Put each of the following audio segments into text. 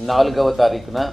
నాలుగవ తారీఖున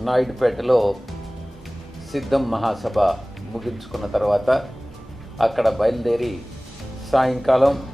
నాయుడుపేటలో సిద్ధం మహాసభ ముగించుకున్న తర్వాత అక్కడ బయలుదేరి సాయంకాలం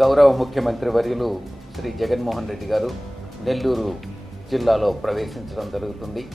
గౌరవ ముఖ్యమంత్రి వర్యులు శ్రీ జగన్మోహన్ రెడ్డి గారు నెల్లూరు జిల్లాలో ప్రవేశించడం జరుగుతుంది.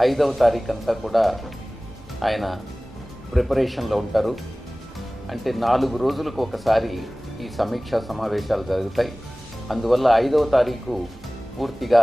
ఐదవ తారీఖు అంతా కూడా ఆయన ప్రిపరేషన్లో ఉంటారు. అంటే నాలుగు రోజులకు ఒకసారి ఈ సమీక్షా సమావేశాలు జరుగుతాయి. అందువల్ల ఐదవ తారీఖు పూర్తిగా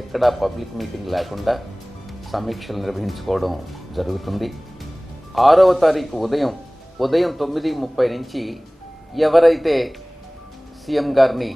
ఎక్కడా పబ్లిక్ మీటింగ్ లేకుండా సమీక్షలు నిర్వహించుకోవడం జరుగుతుంది. ఆరవ తారీఖు ఉదయం ఉదయం తొమ్మిది ముప్పై నుంచి ఎవరైతే సీఎం గారిని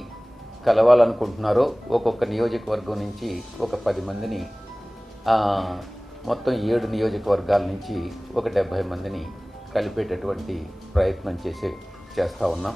కలవాలనుకుంటున్నారో ఒక్కొక్క నియోజకవర్గం నుంచి ఒక పది మందిని మొత్తం ఏడు నియోజకవర్గాల నుంచి ఒక డెబ్భై మందిని కలిపేటటువంటి ప్రయత్నం చేసే చేస్తూ ఉన్నాం.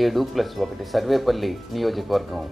ఏడు ప్లస్ ఒకటి సర్వేపల్లి నియోజకవర్గం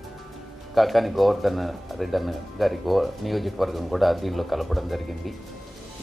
కాకాని గోవర్ధన్ రెడ్డన్ గారి గో నియోజకవర్గం కూడా దీనిలో కలపడం జరిగింది.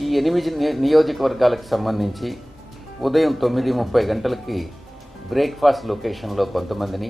ఈ ఎనిమిది నియోజకవర్గాలకు సంబంధించి ఉదయం తొమ్మిది ముప్పై గంటలకి బ్రేక్ఫాస్ట్ లొకేషన్లో కొంతమందిని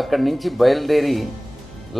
అక్కడి నుంచి బయలుదేరి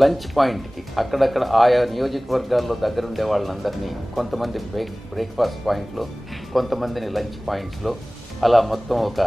లంచ్ పాయింట్కి అక్కడక్కడ ఆయా నియోజకవర్గాల్లో దగ్గరుండే వాళ్ళందరినీ కొంతమంది బ్రేక్ బ్రేక్ఫాస్ట్ పాయింట్లో కొంతమందిని లంచ్ పాయింట్స్లో అలా మొత్తం ఒక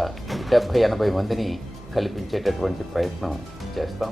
డెబ్భై ఎనభై మందిని కల్పించేటటువంటి ప్రయత్నం చేస్తాం.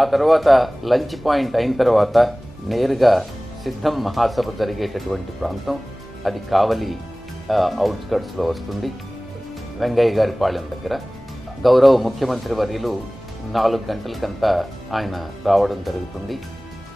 ఆ తర్వాత లంచ్ పాయింట్ అయిన తర్వాత నేరుగా సిద్ధం మహాసభ జరిగేటటువంటి ప్రాంతం అది కావలి అవుట్స్కట్స్లో వస్తుంది వెంగయ్య గారి పాళెం దగ్గర. గౌరవ ముఖ్యమంత్రి వర్యులు నాలుగు గంటలకంతా ఆయన రావడం జరుగుతుంది.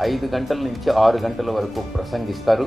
ఐదు గంటల నుంచి ఆరు గంటల వరకు ప్రసంగిస్తారు.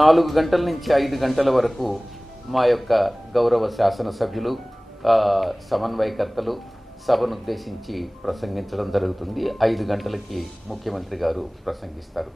నాలుగు గంటల నుంచి ఐదు గంటల వరకు మా యొక్క గౌరవ శాసనసభ్యులు సమన్వయకర్తలు సభను ఉద్దేశించి ప్రసంగించడం జరుగుతుంది. ఐదు గంటలకి ముఖ్యమంత్రి గారు ప్రసంగిస్తారు.